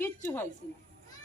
কিচ্ছু পাইছি না।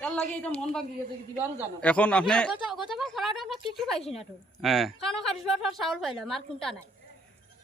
এর লাগে এটা মন ভাঙি গেছে দিবারও জানো এখন আপনি গতবার ফলাটা আমরা কিছু পাইছি না তো। হ্যাঁ। কারণ খারিশ বছর চাউল পাইলাম আর কোনটা নাই।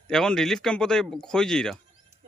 এখন রিলিফ ক্যাম্পতে খই যাইরা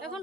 এখন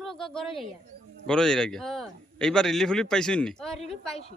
যাইরা গিয়া? হ্যাঁ। এইবার রিলিফ পাইছেন নি? রিলিফ পাইছি।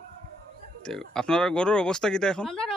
আপনার গরুর অবস্থা কিতা এখন? আমরা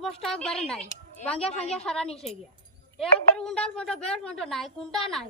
অবস্থা একবারে নাই। ভাঙ্গিয়া ফাঙ্গিয়া সারা নিচে গিয়া। একবার উন্ডাল পর্যন্ত বের পর্যন্ত নাই কোনটা নাই।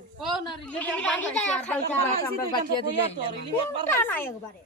কোনটা নাই একবারে।